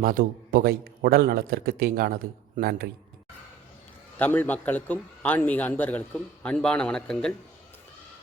மது புகை உடல் நலத்திற்கு தீங்கானது. நன்றி. தமிழ் மக்களுக்கும் ஆன்மீக அன்பர்களுக்கும் அன்பான வணக்கங்கள்.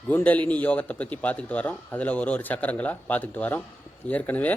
குண்டலினி யோகத்தை பற்றி பார்த்துக்கிட்டு வரோம். அதில் ஒரு ஒரு சக்கரங்களாக பார்த்துக்கிட்டு வரோம். ஏற்கனவே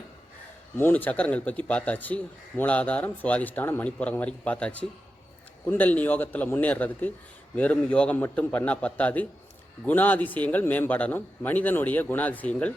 மூணு சக்கரங்கள் பற்றி பார்த்தாச்சு. மூலாதாரம் சுவாதிஷ்டானம் மணிப்புறம் வரைக்கும் பார்த்தாச்சு. குண்டலினி யோகத்தில் முன்னேறதுக்கு வெறும் யோகம் மட்டும் பண்ணால் பத்தாது. குணாதிசயங்கள் மேம்படணும். மனிதனுடைய குணாதிசயங்கள்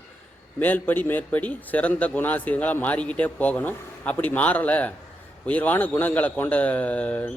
மேல்படி மேற்படி சிறந்த குணாதிசயங்களாக மாறிக்கிட்டே போகணும். அப்படி மாறலை உயர்வான குணங்களை கொண்ட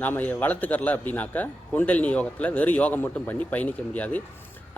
நாம் வளர்த்துக்கறல அப்படின்னாக்கா குண்டலினி யோகத்தில் வெறும் யோகம் மட்டும் பண்ணி பயணிக்க முடியாது.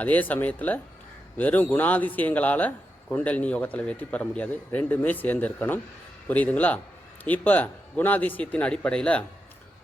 அதே சமயத்தில் வெறும் குணாதிசயங்களால் குண்டலினி யோகத்தில் வெற்றி பெற முடியாது. ரெண்டுமே சேர்ந்து இருக்கணும் புரியுதுங்களா? இப்போ குணாதிசயத்தின் அடிப்படையில்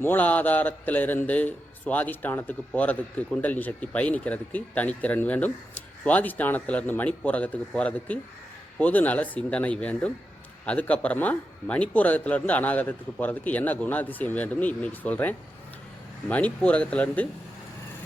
மூலாதாரத்திலிருந்து சுவாதிஷ்டானத்துக்கு போகிறதுக்கு குண்டலினி சக்தி பயணிக்கிறதுக்கு தனித்திறன் வேண்டும். சுவாதிஷ்டானத்திலேருந்து மணிப்பூரகத்துக்கு போகிறதுக்கு பொதுநல சிந்தனை வேண்டும். அதுக்கப்புறமா மணிப்பூரகத்திலேருந்து அநாகதத்துக்கு போகிறதுக்கு என்ன குணாதிசயம் வேண்டும்னு இன்றைக்கி சொல்கிறேன் மணிப்பூரகத்திலேருந்து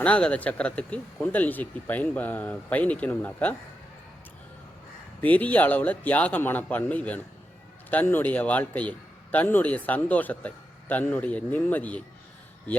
அநாகத சக்கரத்துக்கு குண்டலினி சக்தி பயன் பயணிக்கணும்னாக்கா பெரிய அளவில் தியாக மனப்பான்மை வேணும். தன்னுடைய வாழ்க்கையை தன்னுடைய சந்தோஷத்தை தன்னுடைய நிம்மதியை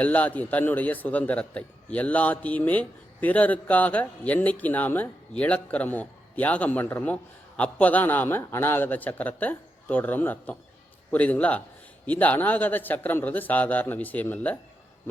எல்லாத்தையும் தன்னுடைய சுதந்திரத்தை எல்லாத்தையுமே பிறருக்காக என்னைக்கு நாம் இழக்கிறோமோ தியாகம் பண்ணுறோமோ அப்போ தான் நாம் அநாகத சக்கரத்தை தொடுறோம்னு அர்த்தம். புரியுதுங்களா? இந்த அநாகத சக்கரம்ன்றது சாதாரண விஷயம் இல்லை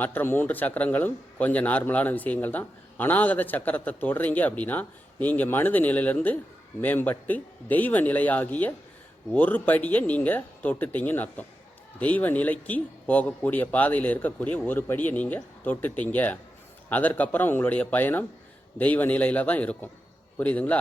மற்ற மூன்று சக்கரங்களும் கொஞ்சம் நார்மலான விஷயங்கள் தான். அநாகத சக்கரத்தை தொடுறீங்க அப்படின்னா நீங்கள் மனித நிலையிலேருந்து மேம்பட்டு தெய்வ நிலையாகிய ஒரு படியை நீங்கள் தொட்டுட்டீங்கன்னு அர்த்தம். தெய்வ நிலைக்கு போகக்கூடிய பாதையில் இருக்கக்கூடிய ஒரு படியை நீங்கள் தொட்டுட்டீங்க. அதற்கப்புறம் உங்களுடைய பயணம் தெய்வ நிலையில் தான் இருக்கும். புரியுதுங்களா?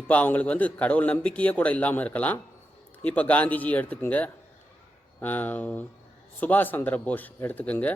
இப்போ அவங்களுக்கு வந்து கடவுள் நம்பிக்கையே கூட இல்லாமல் இருக்கலாம். இப்போ காந்திஜி எடுத்துக்கோங்க. சுபாஷ் சந்திர போஸ் எடுத்துக்கோங்க.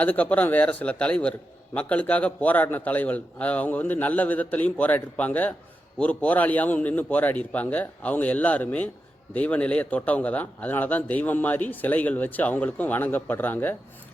அதுக்கப்புறம் வேறு சில தலைவர் மக்களுக்காக போராடின தலைவர் அவங்க வந்து நல்ல விதத்துலேயும் போராடிருப்பாங்க ஒரு போராளியாகவும் நின்று போராடியிருப்பாங்க. அவங்க எல்லாருமே தெய்வ நிலையை தொட்டவங்க தான். அதனால தான் தெய்வம் மாதிரி சிலைகள் வச்சு அவங்களுக்கும் வணங்கப்படுறாங்க.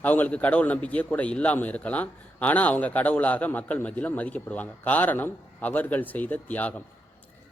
அவங்களுக்கு கடவுள் நம்பிக்கையே கூட இல்லாமல் இருக்கலாம். ஆனால் அவங்க கடவுளாக மக்கள் மத்தியில் மதிக்கப்படுவாங்க. காரணம் அவர்கள் செய்த தியாகம்.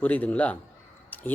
புரியுதுங்களா?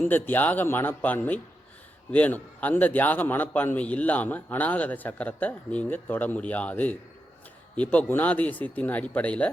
இந்த தியாக மனப்பான்மை வேணும். அந்த தியாக மனப்பான்மை இல்லாமல் அநாகத சக்கரத்தை நீங்கள் தொட முடியாது. இப்போ குணாதிசயத்தின் அடிப்படையில்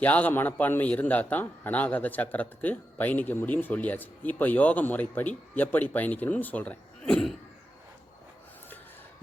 தியாக மனப்பான்மை இருந்தால் தான் அநாகத சக்கரத்துக்கு பயணிக்க முடியும்னு சொல்லியாச்சு. இப்போ யோக முறைப்படி எப்படி பயணிக்கணும்னு சொல்கிறேன்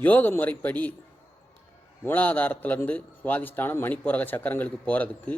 யோக முறைப்படி மூலாதாரத்திலேருந்து சுவாதிஷ்டானம் மணிப்பூரக சக்கரங்களுக்கு போகிறதுக்கு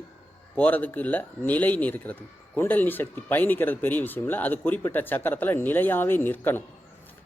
போகிறதுக்கு இல்லை நிலை நிற்கிறது. குண்டலினி சக்தி பயணிக்கிறது பெரிய விஷயம் இல்லை அது குறிப்பிட்ட சக்கரத்தில் நிலையாகவே நிற்கணும்.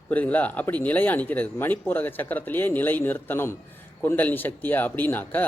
புரியுதுங்களா? அப்படி நிலையாக நிற்கிறது மணிப்பூரக சக்கரத்திலேயே நிலை நிறுத்தணும். குண்டலினி சக்தியை அப்படின்னாக்கா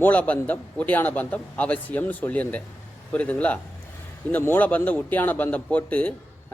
மூலபந்தம் ஒட்டியான பந்தம் அவசியம்னு சொல்லியிருந்தேன். புரியுதுங்களா? இந்த மூலபந்தம் ஒட்டியான பந்தம் போட்டு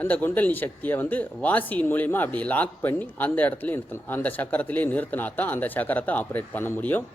அந்த குண்டலினி சக்தியை வந்து வாசியின் மூலிமா அப்படி லாக் பண்ணி அந்த இடத்துல நிறுத்தணும். அந்த சக்கரத்திலே நிறுத்தினா தான் அந்த சக்கரத்தை ஆப்ரேட் பண்ண முடியும்.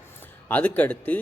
அதுக்கடுத்து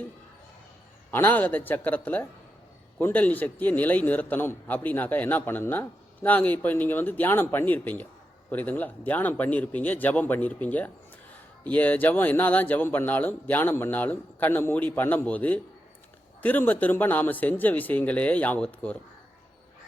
அநாகத சக்கரத்தில் குண்டலினி சக்தியை நிலை நிறுத்தணும் அப்படின்னாக்கா என்ன பண்ணணும்னா நாங்கள் இப்போ நீங்கள் வந்து தியானம் பண்ணியிருப்பீங்க புரியுதுங்களா? தியானம் பண்ணியிருப்பீங்க ஜபம் பண்ணியிருப்பீங்க எ- ஜபம் என்னதான் ஜபம் பண்ணாலும் தியானம் பண்ணாலும் கண்ணை மூடி பண்ணும்போது திரும்ப திரும்ப நாம் செஞ்ச விஷயங்களே ஞாபகத்துக்கு வரும்.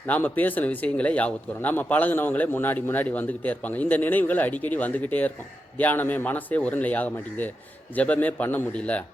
நாம் பேசின விஷயங்களே ஞாபகத்துக்கு வரும். நம்ம பழகுனவங்களே முன்னாடி முன்னாடி வந்துக்கிட்டே இருப்பாங்க. இந்த நினைவுகள் அடிக்கடி வந்துக்கிட்டே இருக்கும். தியானமே மனசே ஒருநிலையாக மாட்டேங்குது. ஜெபமே பண்ண முடியல.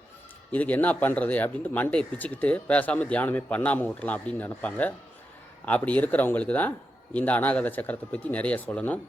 இதுக்கு என்ன பண்ணுறது அப்படின்ட்டு மண்டையை பிச்சுக்கிட்டு பேசாமல் தியானமே பண்ணாமல் விட்றலாம் அப்படின்னு நினைப்பாங்க. அப்படி இருக்கிறவங்களுக்கு தான் இந்த அநாகத சக்கரத்தை பற்றி நிறைய சொல்லணும்.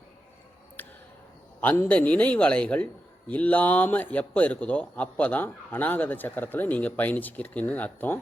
அந்த நினைவலைகள் இல்லாமல் எப்போ இருக்குதோ அப்போ தான் அநாகத சக்கரத்தில் நீங்கள் பயணிச்சுக்கிருக்குன்னு அர்த்தம்.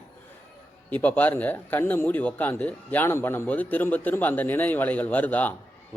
இப்போ பாருங்கள் கண்ணை மூடி உக்காந்து தியானம் பண்ணும்போது திரும்ப திரும்ப அந்த நினைவலைகள் வருதா?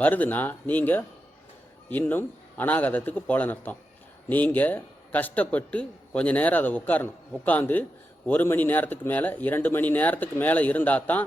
வருதுன்னா நீங்கள் இன்னும் அநாகதத்துக்கு போலன்னு அர்த்தம். நீங்கள் கஷ்டப்பட்டு கொஞ்சம் நேரம் அதை உட்காரணும் உட்காந்து ஒரு மணி நேரத்துக்கு மேலே இரண்டு மணி நேரத்துக்கு மேலே இருந்தால் தான்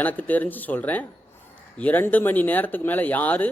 எனக்கு தெரிஞ்சு சொல்கிறேன் இரண்டு மணி நேரத்துக்கு மேலே யார்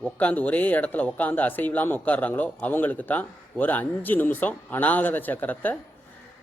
உட்காந்து ஒரே இடத்துல உட்காந்து அசைவில்லாமல் உட்காடுறாங்களோ அவங்களுக்கு தான் ஒரு அஞ்சு நிமிஷம் அநாகத சக்கரத்தை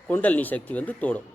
குண்டலினி சக்தி வந்து தோடும்.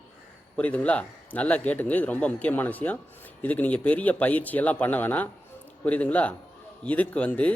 புரியுதுங்களா? நல்லா கேட்டுங்க இது ரொம்ப முக்கியமான விஷயம். இதுக்கு நீங்கள் பெரிய பயிற்சியெல்லாம் பண்ண வேணாம். புரியுதுங்களா? இதுக்கு வந்து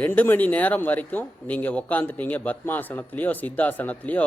ரெண்டு மணி நேரம் வரைக்கும் நீங்கள் உக்காந்துட்டீங்க பத்மாசனத்துலேயோ சித்தாசனத்துலேயோ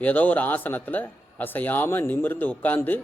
ஏதோ ஒரு ஆசனத்தில் அசையாமல் நிமிர்ந்து உட்காந்து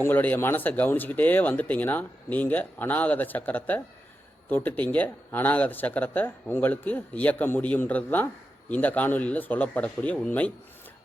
உங்களுடைய மனசை கவனிச்சுக்கிட்டே வந்துட்டிங்கன்னா நீங்கள் அநாகத சக்கரத்தை தொட்டுட்டீங்க. அநாகத சக்கரத்தை உங்களுக்கு இயக்க முடியுன்றது தான் இந்த காணொலியில் சொல்லப்படக்கூடிய உண்மை.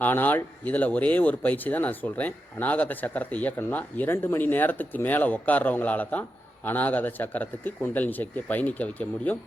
ஆனால் இதில் ஒரே ஒரு பயிற்சி தான் நான் சொல்கிறேன் அநாகத சக்கரத்தை இயக்கணும்னா இரண்டு மணி நேரத்துக்கு மேலே உட்கார்றவங்களால தான் அநாகத சக்கரத்துக்கு குண்டலினி சக்தியை பயணிக்க வைக்க முடியும்.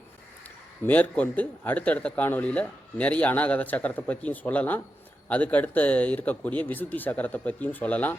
மேற்கொண்டு அடுத்தடுத்த காணொளியில் நிறைய அநாகத சக்கரத்தை பற்றியும் சொல்லலாம். அதுக்கடுத்து இருக்கக்கூடிய விசுத்தி சக்கரத்தை பற்றியும் சொல்லலாம்.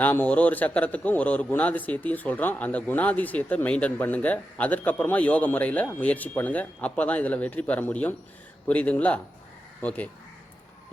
நாம் ஒரு ஒரு சக்கரத்துக்கும் ஒரு ஒரு குணாதிசயத்தையும் சொல்கிறோம் அந்த குணாதிசயத்தை மெயின்டைன் பண்ணுங்கள் அதற்கப்புறமா யோக முறையில் முயற்சி பண்ணுங்கள் அப்போ தான் இதில் வெற்றி பெற முடியும். புரியுதுங்களா? ஓகே.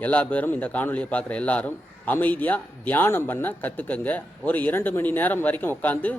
எல்லா பேரும் இந்த காணொலியை பார்க்குற எல்லாரும் அமைதியாக தியானம் பண்ண கற்றுக்கங்க ஒரு இரண்டு மணி நேரம் வரைக்கும் உட்காந்து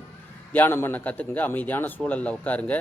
தியானம் பண்ண கற்றுக்குங்க அமைதியான சூழலில் உட்காருங்க.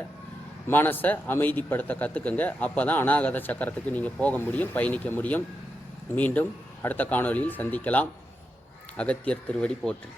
மனசை அமைதிப்படுத்த கற்றுக்குங்க அப்போ தான் அநாகத சக்கரத்துக்கு நீங்கள் போக முடியும் பயணிக்க முடியும். மீண்டும் அடுத்த காணொளியில் சந்திக்கலாம். அகத்தியர் திருவடி போற்றி.